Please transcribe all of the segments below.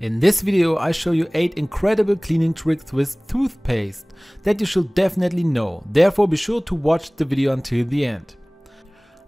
In this video I show you 8 incredible cleaning tricks with toothpaste that you should definitely know, therefore be sure to watch the video until the end.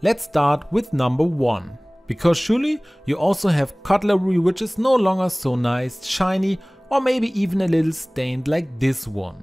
Let's start with number 1. Because surely you also have cutlery which is no longer so nice, shiny or maybe even a little stained like this one.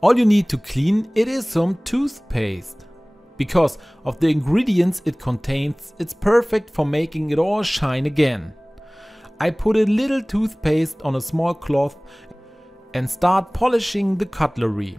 All you need to clean it is some toothpaste. Because of the ingredients it contains, it's perfect for making it all shine again. I put a little toothpaste on a small cloth and start polishing the cutlery.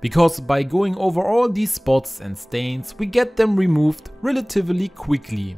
Because by going over all these spots and stains we get them removed relatively quickly.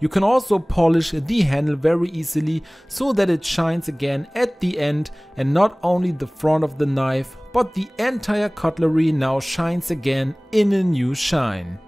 You can also polish the handle very easily so that it shines again at the end and not only the front of the knife but the entire cutlery now shines again in a new shine.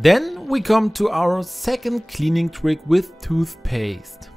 Then we come to our second cleaning trick with toothpaste.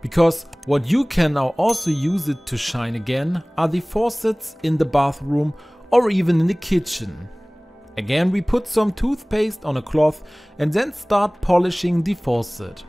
Because what you can now also use it to shine again are the faucets in the bathroom or even in the kitchen. Again we put some toothpaste on a cloth and then start polishing the faucet.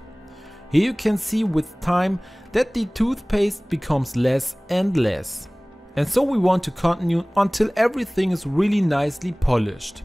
Here you can see with time that the toothpaste becomes less and less. And so we want to continue until everything is really nicely polished.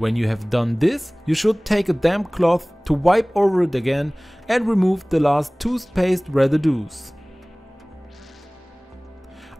When you have done this, you should take a damp cloth to wipe over it again and remove the last toothpaste residues.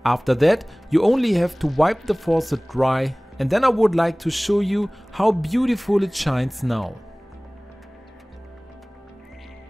After that, you only have to wipe the faucet dry and then I would like to show you how beautiful it shines now.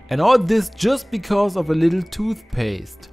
And all this just because of a little toothpaste.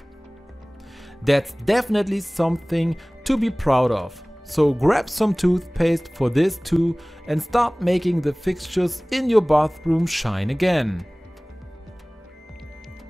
That's definitely something to be proud of. So grab some toothpaste for this too and start making the fixtures in your bathroom shine again.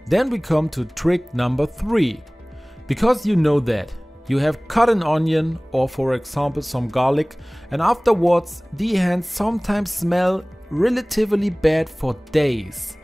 Then we come to trick number 3. Because you know that you have cut an onion or for example some garlic and afterwards the hands sometimes smell relatively bad for days.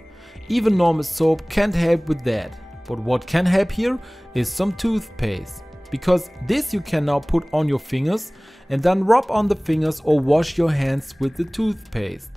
Even normal soap can't help with that. But what can help here is some toothpaste because this you can now put on your fingers and then rub on the fingers or wash your hands with the toothpaste.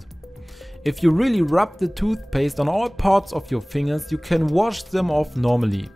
If you really rub the toothpaste on all parts of your fingers you can wash them off normally.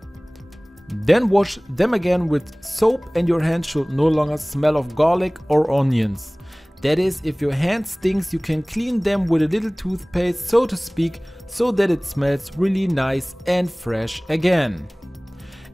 Then wash them again with soap and your hands should no longer smell of garlic or onions. That is, if your hand stinks you can clean them with a little toothpaste so to speak so that it smells really nice and fresh again.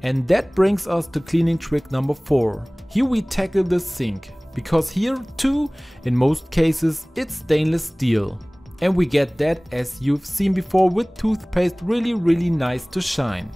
And that brings us to cleaning trick number 4. Here we tackle the sink, because here too, in most cases, it's stainless steel. And we get that as you've seen before with toothpaste really really nice to shine.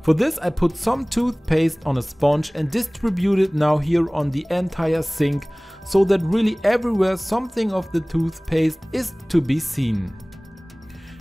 For this I put some toothpaste on a sponge and distribute it now here on the entire sink so that really everywhere something of the toothpaste is to be seen.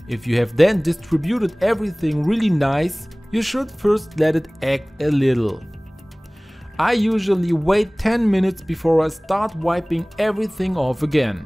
If you have then distributed everything really nice, you should first let it act a little. I usually wait 10 minutes before I start wiping everything off again.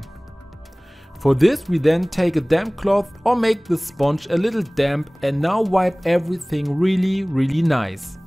For this we then take a damp cloth or make the sponge a little damp and now wipe everything really really nice.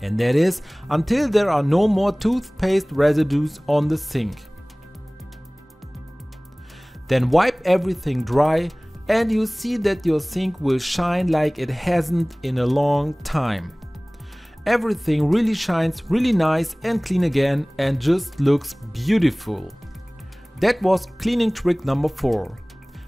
And that is until there are no more toothpaste residues on the sink. Then wipe everything dry and you see that your sink will shine like it hasn't in a long time. Everything really shines really nice and clean again and just looks beautiful. That was cleaning trick number 4.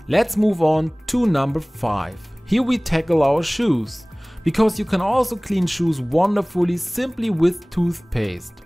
Let's move on to number 5. Here we tackle our shoes. Because you can also clean shoes wonderfully simply with toothpaste.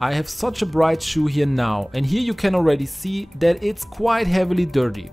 I have such a bright shoe here now and here you can already see that it's quite heavily dirty.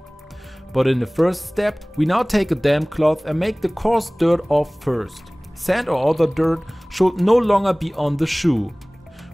But in the first step, we now take a damp cloth and make the coarse dirt off first. Sand or other dirt should no longer be on the shoe.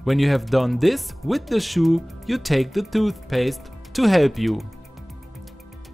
When you have done this with the shoe, you take the toothpaste to help you.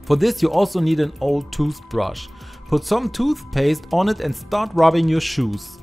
For this you also need an old toothbrush. Put some toothpaste on it and start rubbing your shoes.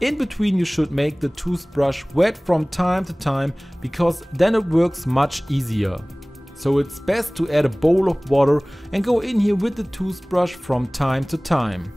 In between you should make the toothbrush wet from time to time because then it works much easier so it's best to add a bowl of water and go in here with the toothbrush from time to time.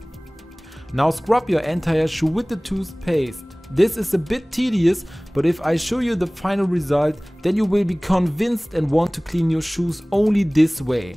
Now scrub your entire shoe with the toothpaste. This is a bit tedious, but if I show you the final result, then you will be convinced and want to clean your shoes only this way.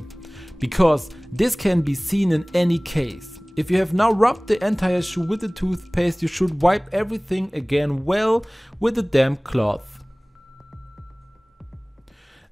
because this can be seen in any case. If you have now rubbed the entire shoe with the toothpaste, you should wipe everything again well with a damp cloth.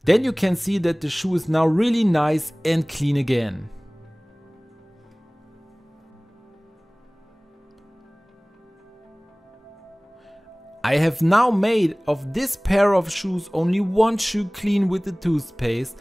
Then you can see that the shoe is now really nice and clean again. I have now made of this pair of shoes only one shoe clean with the toothpaste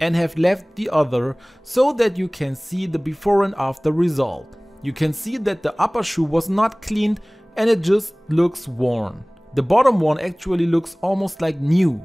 and have left the other so that you can see the before and after result. You can see that the upper shoe was not cleaned and it just looks worn. The bottom one actually looks almost like new.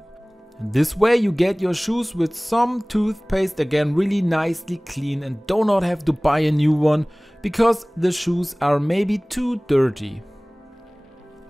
This way you get your shoes with some toothpaste again really nicely clean and do not have to buy a new one because the shoes are maybe too dirty.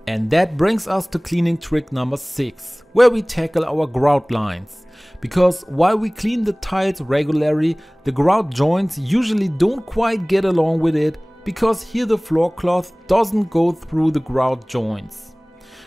And that brings us to cleaning trick number 6, where we tackle our grout lines. Because while we clean the tiles regularly, the grout joints usually don't quite get along with it because here the floor cloth doesn't go through the grout joints.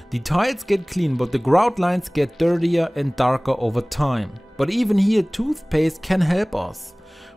The tiles get clean but the grout lines get dirtier and darker over time. But even here toothpaste can help us.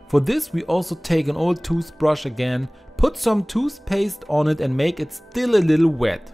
For this we also take an old toothbrush again, put some toothpaste on it and make it still a little wet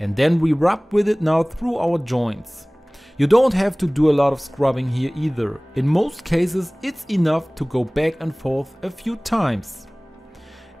and then we rub with it now through our joints. You don't have to do a lot of scrubbing here either. In most cases it's enough to go back and forth a few times.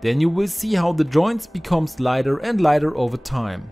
Then you will see how the joints becomes lighter and lighter over time.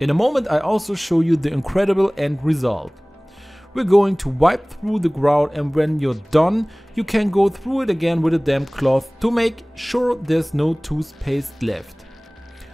In a moment I also show you the incredible end result. We're going to wipe through the grout and when you're done you can go through it again with a damp cloth to make sure there's no toothpaste left.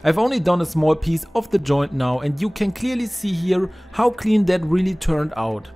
I've only done a small piece of the joint now and you can clearly see here how clean that really turned out.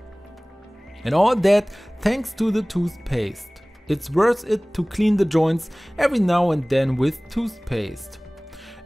And all that thanks to the toothpaste. It's worth it to clean the joints every now and then with toothpaste.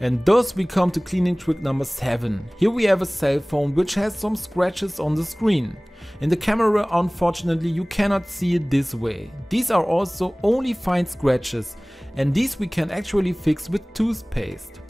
And thus we come to cleaning trick number 7. Here we have a cell phone which has some scratches on the screen. In the camera unfortunately you cannot see it this way. These are also only fine scratches and these we can actually fix with toothpaste.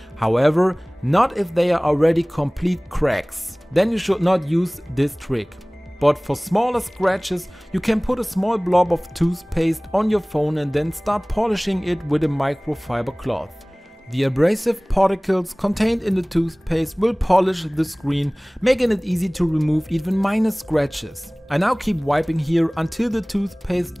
However, not if they are already complete cracks. Then you should not use this trick. But for smaller scratches, you can put a small blob of toothpaste on your phone and then start polishing it with a microfiber cloth. The abrasive particles contained in the toothpaste will polish the screen, making it easy to remove even minor scratches. I now keep wiping here until the toothpaste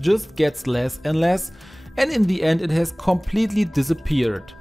just gets less and less and in the end it has completely disappeared.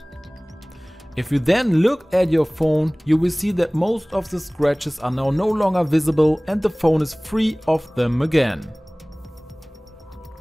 If you then look at your phone, you will see that most of the scratches are now no longer visible and the phone is free of them again.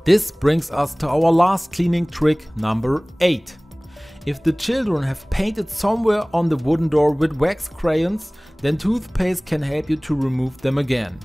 This brings us to our last cleaning trick number 8. If the children have painted somewhere on the wooden door with wax crayons, then toothpaste can help you to remove them again.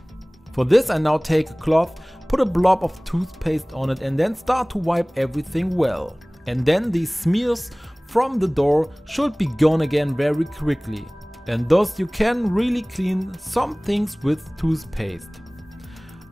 For this I now take a cloth, put a blob of toothpaste on it and then start to wipe everything well. And then these smears from the door should be gone again very quickly and thus you can really clean some things with toothpaste.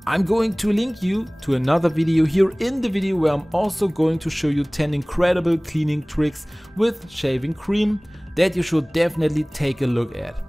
I'm going to link you to another video here in the video where I'm also going to show you 10 incredible cleaning tricks with shaving cream that you should definitely take a look at.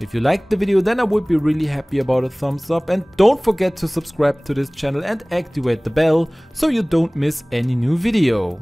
If you liked the video then I would be really happy about a thumbs up and don't forget to subscribe to this channel and activate the bell so you don't miss any new video.